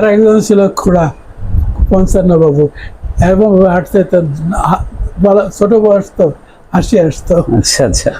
আর একজন ছিল খুড়া পঞ্চান্ন বাবু। এবং হাঁটতে তো ছোট বয়স তো হাসি আসতো। আচ্ছা আচ্ছা।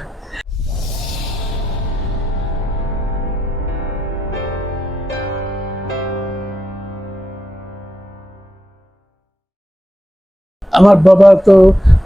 আমার বাবা তো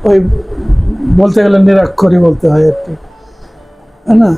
ওই বলতে গেলে নিরাক্ষরই বলতে হয় আর কি। না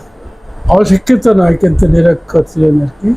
অশিক্ষিত নয় কিন্তু নিরক্ষর ছিলেন আর কি।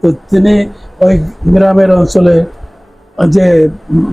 তো তিনি ওই গ্রামের অঞ্চলে যে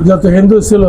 যত হিন্দু ছিল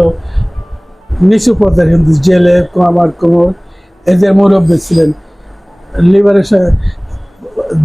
নিচু পদের হিন্দু জেলে আমার কোমর এদের মুরব্বী ছিলেন। লিবারেশন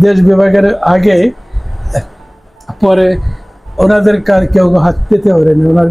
দেশ বিভাগের আগে পরে ওনাদের কার কেউ হাত পেতে পারেনি ওনার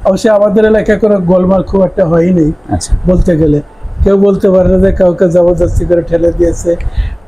অবশ্যই আমাদের এলাকায় কোনো গোলমাল খুব একটা হয়নি আচ্ছা। বলতে গেলে। কেউ বলতে পারে না যে কাউকে জবরদস্তি করে ঠেলে দিয়েছে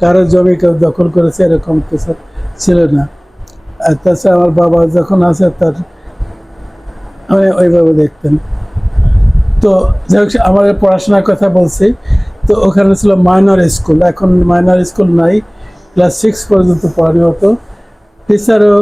কারও জমি কেউ দখল করেছে এরকম কিছু। ছিল না। আর তাছাড়া আমার বাবা যখন আছে তার আমি ওইভাবে দেখতেন। তো যাই হোক আমার পড়াশোনার কথা বলছি। তো ওখানে ছিল মাইনর স্কুল এখন মাইনর স্কুল নাই। ক্লাস সিক্স পর্যন্ত পড়ানো হতো টিচারও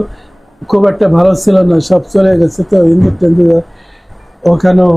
খুব একটা ভালো ছিল না, সব চলে গেছে। তো হিন্দু টেন্দু ওখানেও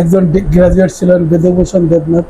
একজন গ্রাজুয়েট ছিলেন, বিধুভূষণ দেবনাথ।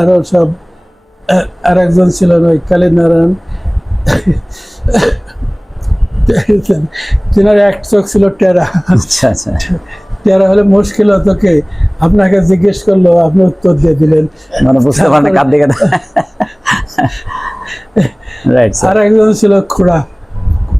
আরও সব আর একজন ছিলেন ওই কালীনারায়ণ। তিনার এক চোখ ছিল টেরা। আচ্ছা আচ্ছা। টেরা হলে মুশকিল হতো কি? আপনাকে জিজ্ঞেস করল আপনি উত্তর দিয়ে দিলেন। মানে বুঝতে পারেন কার দিকে রাইট আর একজন ছিল খুড়া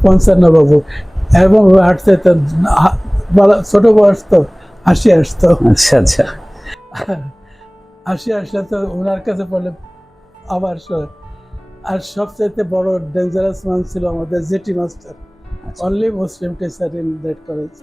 পঞ্চান্ন বাবু এবং হাঁটতে বলা- ছোট বয়স তো হাসি আসতো। আচ্ছা আচ্ছা। হাসি আসলে তো ওনার কাছে পড়লে আবার আর সবচাইতে বড় ডেঞ্জারাস মান ছিল আমাদের JT master. Only Muslim teacher in that college.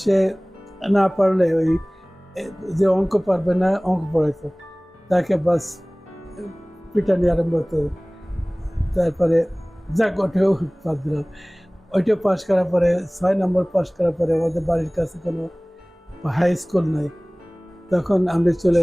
সে না পারলে ওই যে অঙ্ক পারবে না অঙ্ক পড়াইতো। তাকে বাস পিটানি আরম্ভ হতো তারপরে যাক ওঠেও বাদ দিলাম ওইটা পাশ করার পরে ছয় নম্বর পাশ করার পরে আমাদের বাড়ির কাছে কোনো হাই স্কুল নাই। তখন আমি চলে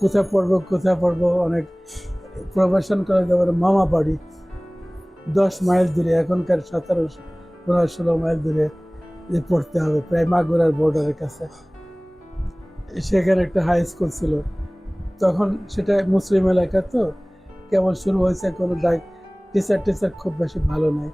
কোথায় পড়ব কোথায় পড়ব অনেক প্রফেশন করে দেওয়ার মামা বাড়ি। দশ মাইল দূরে, এখনকার সতেরো পনেরো ষোলো মাইল দূরে যে পড়তে হবে, প্রায় মাগুরার বর্ডারের কাছে। সেখানে একটা হাই স্কুল ছিল। তখন সেটা মুসলিম এলাকা তো কেমন শুরু হয়েছে, কোনো ডাক টিচার টিচার খুব বেশি ভালো নয়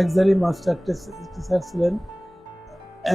একজনই মাস্টার টিচার ছিলেন,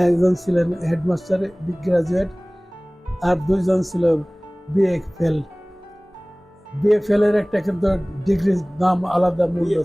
একজন ছিলেন হেডমাস্টার গ্রাজুয়েট আর দুইজন ছিল বিএ ফেল বিএ ফেলের একটা কিন্তু ডিগ্রি নাম আলাদা মূল্য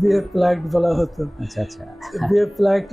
বিএ প্লাগড বলা হতো। আচ্ছা আচ্ছা। বিএ প্লাগড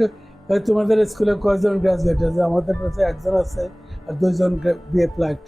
তোমাদের স্কুলে কয়জন গ্রাজুয়েট আছে? আমাদের কাছে একজন আছে আর দুইজন বিএ প্লাগড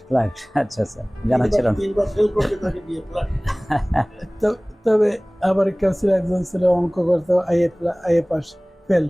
আচ্ছা আচ্ছা। জানা ছিল তবে আবার কেউ ছিল একজন ছিল অঙ্ক করতো আইএ আইএ পাস ফেল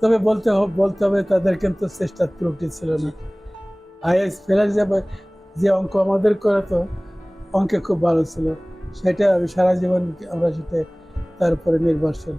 তবে বলতে হবে বলতে হবে তাদের কিন্তু চেষ্টার ত্রুটি ছিল না। আইএস ফেলের যে যে অঙ্ক আমাদের করাতো অঙ্কে খুব ভালো ছিল সেটা আমি সারা জীবন আমরা সেটা তার উপরে নির্ভরশীল।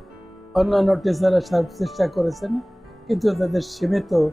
অন্যান্য টিচাররা সার চেষ্টা করেছেন কিন্তু তাদের সীমিত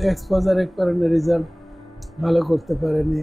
এক্সপোজারের কারণে রেজাল্ট ভালো করতে পারেনি।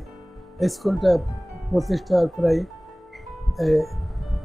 স্কুলটা প্রতিষ্ঠা হওয়ার প্রায়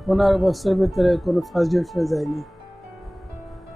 পনেরো বছরের ভিতরে কোনো ফার্স্ট ডিভিশনে যায়নি।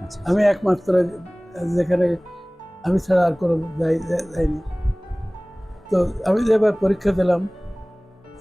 আচ্ছা আমি একমাত্র যেখানে আমি ছাড়া আর কোনো যাই- যাইনি তো আমি যে এবার পরীক্ষা দিলাম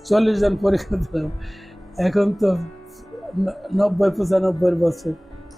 চল্লিশ জন পরীক্ষা দিলাম এখন তো নব্বই পঁচানব্বই বছর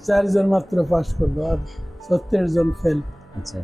চারজন মাত্র পাশ করল আর ছত্রিশ জন ফেল আচ্ছা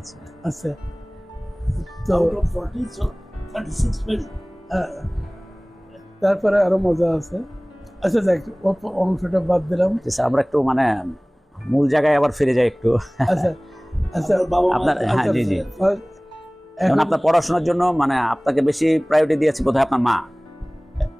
আচ্ছা। তো আহ, তারপরে আরও মজা আছে। আচ্ছা দেখ অংশটা বাদ দিলাম। আচ্ছা, আমরা একটু মানে মূল জায়গায় আবার ফিরে যাই একটু। আচ্ছা আচ্ছা। আপনার বাবা আপনার- হ্যাঁ, আচ্ছা, জি, জি। এখন আপনার পড়াশোনার জন্য মানে আপনাকে বেশি প্রায়োরিটি দিয়েছে বোধহয় আপনার মা?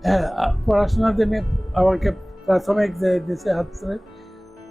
হ্যাঁ পড়াশোনার জন্য আমাকে প্রাথমিক দিয়েছে হাত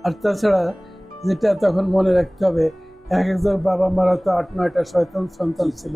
আর তাছাড়া যেটা তখন মনে রাখতে হবে এক একজন বাবা মারা তো আট নয়টা শয়তান সন্তান ছিল।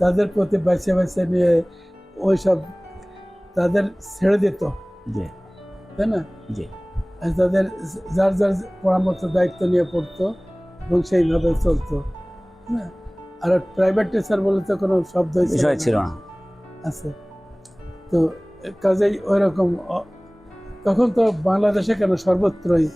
তাদের প্রতি বেছে বেছে নিয়ে ওই সব তাদের ছেড়ে দিত। তাই না? আর তাদের যার যার পরামর্শ দায়িত্ব নিয়ে পড়তো এবং সেইভাবে চলতো। হ্যাঁ। আর প্রাইভেট টিচার বলে তো কোনো শব্দ বিষয় ছিল না। আছে। তো কাজেই ওই রকম তখন তো বাংলাদেশে কেন সর্বত্রই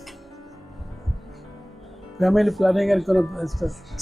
ফ্যামিলি প্ল্যানিং এর কোনো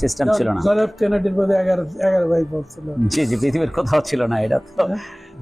সিস্টেম ছিল না। জলেফ কেনেডির মধ্যে এগারো এগারো ভাই বলছিল জি জি পৃথিবীর কোথাও ছিল না এটা তো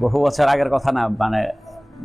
বহু বছর আগের কথা না মানে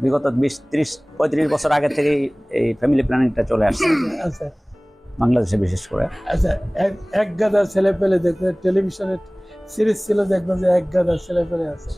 বিগত বিশ ত্রিশ পঁয়ত্রিশ বছর আগে থেকেই এই ফ্যামিলি প্ল্যানিংটা চলে আসছে। আচ্ছা। বাংলাদেশে বিশেষ করে। আচ্ছা এক গাদা ছেলে পেলে দেখবে টেলিভিশনের সিরিজ ছিল দেখবে যে এক গাদা ছেলে পেলে আছে।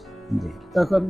তখন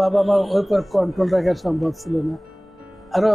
বাবা মা ওই পর কন্ট্রোল রাখা সম্ভব ছিল না। আরও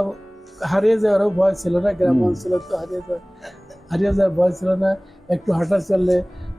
হারিয়ে যাওয়ারও ভয় ছিল না গ্রাম। অঞ্চল তো হারিয়ে যাওয়ার হারিয়ে যাওয়ার ভয় ছিল না একটু হাঁটা চললে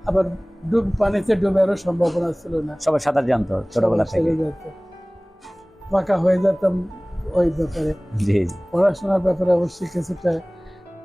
আবার ডুব পানিতে ডুবারও সম্ভাবনা ছিল না। সবাই সাঁতার জানতো ছোটবেলা থেকে। যেত। পাকা হয়ে যেতাম ওই ব্যাপারে। পড়াশোনার ব্যাপারে অবশ্যই কিছুটা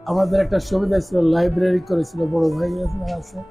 আমাদের একটা সুবিধা ছিল লাইব্রেরি করেছিল বড় ভাই আছে।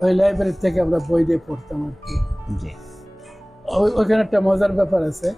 ওই লাইব্রেরি থেকে আমরা বই দিয়ে পড়তাম আর কি। জি। ওই- ওখানে একটা মজার ব্যাপার আছে।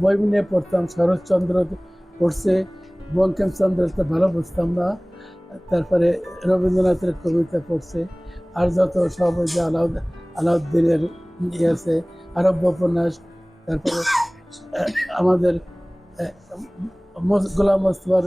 বই নিয়ে পড়তাম শরৎচন্দ্র পড়ছে বঙ্কিমচন্দ্র তো ভালো বুঝতাম না। তারপরে রবীন্দ্রনাথের কবিতা পড়ছে আর যত সব ওই যে আলাউদ আলাউদ্দিনের ইয়ে আছে আরব্য উপন্যাস তারপরে আমাদের গোলাম মোস্তফার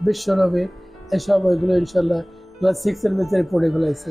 বিশ্বনবী এসব ওইগুলো ইনশাল্লাহ ক্লাস সিক্সের ভিতরে পড়ে ফেলাইছে।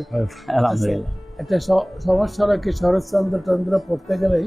একটা স- সমস্যা হলো কি শরৎচন্দ্র চন্দ্র পড়তে গেলেই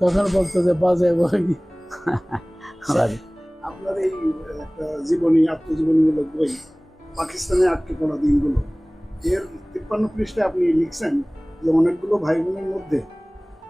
তখন বলতো যে বাজে বই। আপনার এই একটা জীবনী আত্মজীবনীমূলক বই পাকিস্তানে আটকে পড়া দিনগুলো এর তিপ্পান্ন পৃষ্ঠায় আপনি লিখছেন যে অনেকগুলো ভাই বোনের মধ্যে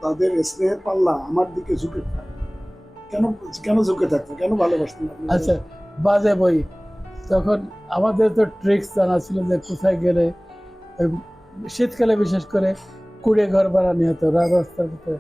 তাদের স্নেহের পাল্লা আমার দিকে ঝুঁকে থাকে কেন কেন ঝুঁকে থাকতো কেন ভালোবাসতেন আচ্ছা বাজে বই। তখন আমাদের তো ট্রিক্স জানা ছিল যে কোথায় গেলে শীতকালে বিশেষ করে কুড়ে ঘর বানানি হতো রাস্তার ভিতরে।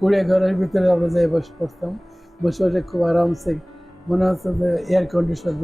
কুড়ে ঘরের ভিতরে আমরা যাই বসে পড়তাম। বসে বসে খুব আরামসে মনে হতো যে এয়ার কন্ডিশন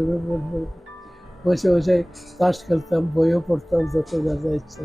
বসে বসে তাস খেলতাম, বইও পড়তাম, যত যা যা ইচ্ছা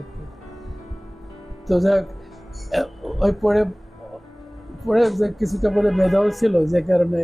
তো যাক ওই পড়ে পড়ে যে কিছুটা পরে মেধাও ছিল যে কারণে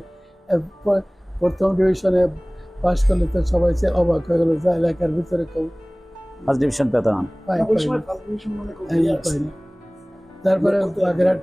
প্রথম ডিভিশনে পাশ করলে তো সবাই সে অবাক হয়ে গেলো যা এলাকার ভিতরে কেউ ফার্স্ট ডিভিশন পেতাম। তারপরে বাগেরহাট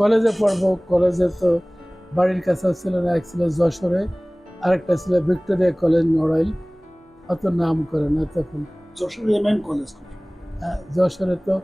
কলেজে পড়ব কলেজে তো বাড়ির কাছে ছিল না এক ছিল যশোরে আরেকটা ছিল ভিক্টোরিয়া কলেজ নড়াইল। অত নাম করে না তখন। যশোরে তো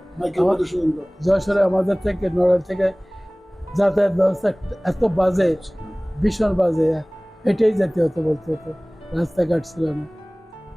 মধুসূদন দত্ত। যশোরে আমাদের থেকে নড়াইল থেকে যাতায়াত ব্যবস্থা এত বাজে, ভীষণ বাজে। এটাই যেতে হতো বলতে হতো। রাস্তাঘাট ছিল না।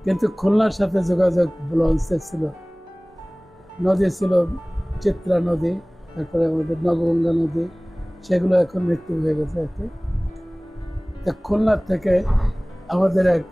কিন্তু খুলনার সাথে যোগাযোগ লঞ্চে ছিল। নদী ছিল চিত্রা নদী, তারপরে আমাদের নবগঙ্গা নদী, সেগুলো এখন মৃত্যু হয়ে গেছে কি। তা খুলনার থেকে আমাদের এক,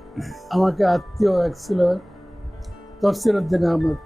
আমাকে আত্মীয় এক ছিল তফসির উদ্দিন আহমদ,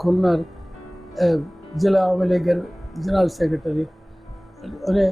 খুলনার জেলা আওয়ামী লীগের জেনারেল সেক্রেটারি উনি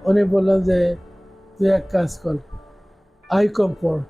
উনি বললেন যে তুই এক কাজ কর আই কম পড়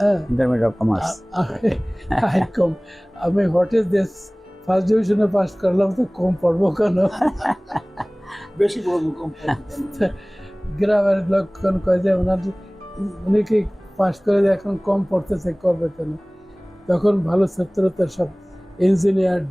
হ্যাঁ। Intermediate of commerce I com. আমি হোয়াট ইজ দিস ফার্স্ট ডিভিশনে পাস করলাম তো কম পড়ব কেন? বেশি পড়ব কম? গ্রামের লোকজন কয় যে ওনার উনি কি পাস করে এখন কম পড়তেছে করবে কেন? তখন ভালো ছাত্র তো সব ইঞ্জিনিয়ার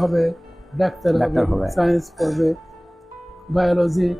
হবে ডাক্তার হবে। সায়েন্স পড়বে বায়োলজি।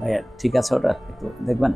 ভাইয়া ঠিক আছে ওটা একটু দেখবেন?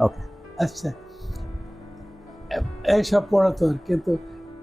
ওকে আচ্ছা। এইসব পড়াতো আর কিন্তু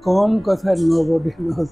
কম কথার নো বডি নোজ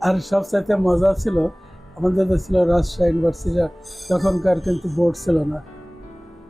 আর সবচাইতে মজা ছিল আমাদের ছিল রাজশাহী ইউনিভার্সিটি তখনকার কিন্তু বোর্ড ছিল না।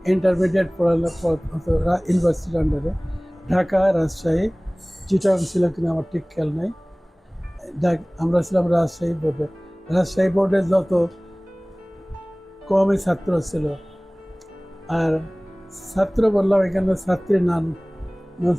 ইন্টারমিডিয়েট পড়ানো পড়- হতো ইউনিভার্সিটির আন্ডারে ঢাকা রাজশাহী চিটাং ছিল কিনা আমার ঠিক খেয়াল নাই। আমরা ছিলাম রাজশাহী বোর্ডে। রাজশাহী বোর্ডে যত কমই ছাত্র ছিল আর ছাত্র বললাম এখানে ছাত্রী নান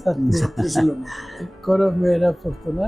ছাত্রী। ছাত্রী ছিল কোনো মেয়েরা পড়তো না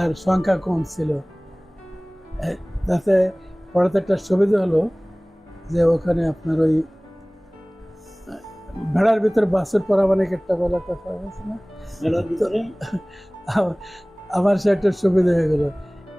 আর সংখ্যা কম ছিল। তাতে পড়াতে একটা সুবিধা হলো যে ওখানে আপনার ওই ভেড়ার ভিতরে বাসের পড়া মানে একটা বলা কথা আছে না? আমার- আমার সে একটা সুবিধা হয়ে গেলো।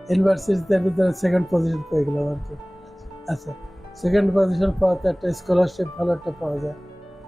ইউনিভার্সিটির ভিতরে সেকেন্ড পজিশন পেয়ে গেলাম আর কি। আচ্ছা সেকেন্ড পজিশন পাওয়াতে একটা স্কলারশিপ ভালো একটা পাওয়া যায়।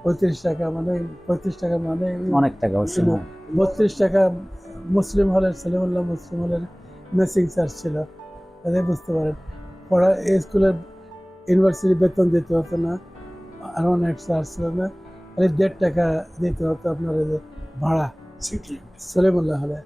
পঁয়ত্রিশ টাকা মানে পঁয়ত্রিশ টাকা মানে অনেক টাকা বত্রিশ টাকা মুসলিম হলের ছেলেমুল্লাহ মুসলিম হলের মেসিং চার্জ ছিল। তাদের বুঝতে পারেন পড়া এই স্কুলের ইউনিভার্সিটি বেতন দিতে হতো না। আর অনেক চার্জ ছিল না। খালি দেড় টাকা দিতে হতো আপনার ভাড়া, সলেমুল্লাহ হলে।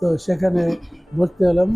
তো সেখানে ভর্তি হলাম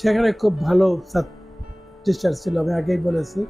সেখানে খুব ভালো টিচার ছিল, আমি আগেই বলেছি।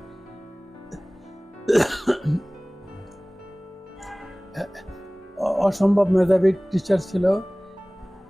অসম্ভব মেধাবী টিচার ছিল,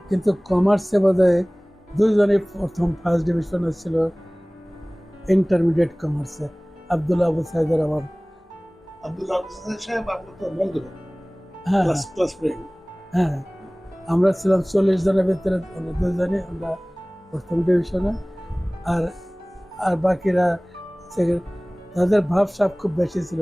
কিন্তু কমার্সে বোধহয় দুজনই প্রথম ফার্স্ট ডিভিশনে ছিল ইন্টারমিডিয়েট কমার্সে আবদুল্লাহ আবু সাইদের আমার। আব্দুল্লাহ হোসেন সাহেব আপনার তো বন্ধু হ্যাঁ। ক্লাস ক্লাস ফ্রেন্ড হ্যাঁ। আমরা ছিলাম চল্লিশ জনের ভিতরে দুজনে আমরা প্রথম ডিভিশনে আর আর বাকিরা তাদের ভাব সাপ খুব বেশি ছিল।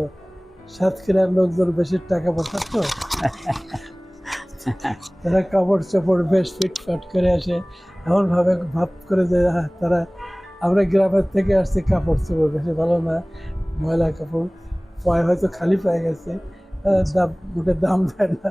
সাতক্ষীরার লোকজন বেশি টাকা পয়সা তো তারা কাপড় চোপড় বেশ ফিটফাট করে আসে। এমন ভাবে ভাব করে যে আহ, তারা আমরা গ্রামের থেকে আসছি কাপড় চোপড় বেশি ভালো না ময়লা কাপড়। পায়ে হয়তো খালি পায়ে গেছে দাম দাম দেয় না।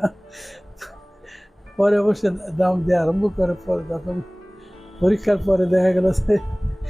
পরে অবশ্য দাম দিয়ে আরম্ভ করে পরে যখন পরীক্ষার পরে দেখা গেল যে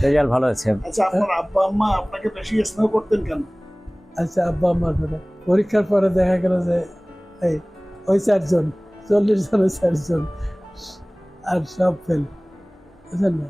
রেজাল্ট ভালো আছে আচ্ছা আপনার আব্বা আম্মা আপনাকে বেশি স্নেহ করতেন কেন? আচ্ছা আব্বা আম্মার করে পরীক্ষার পরে দেখা গেল যে এই ওই চারজন চল্লিশ জনের চারজন আর সব ফেল বুঝলেন না?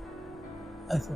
আচ্ছা।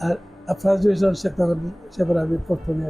আর ফার্স্ট ডিভিশন সে তখন সেবার আমি প্রথমে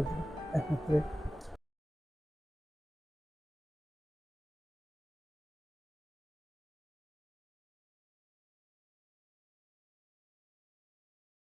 একমাত্র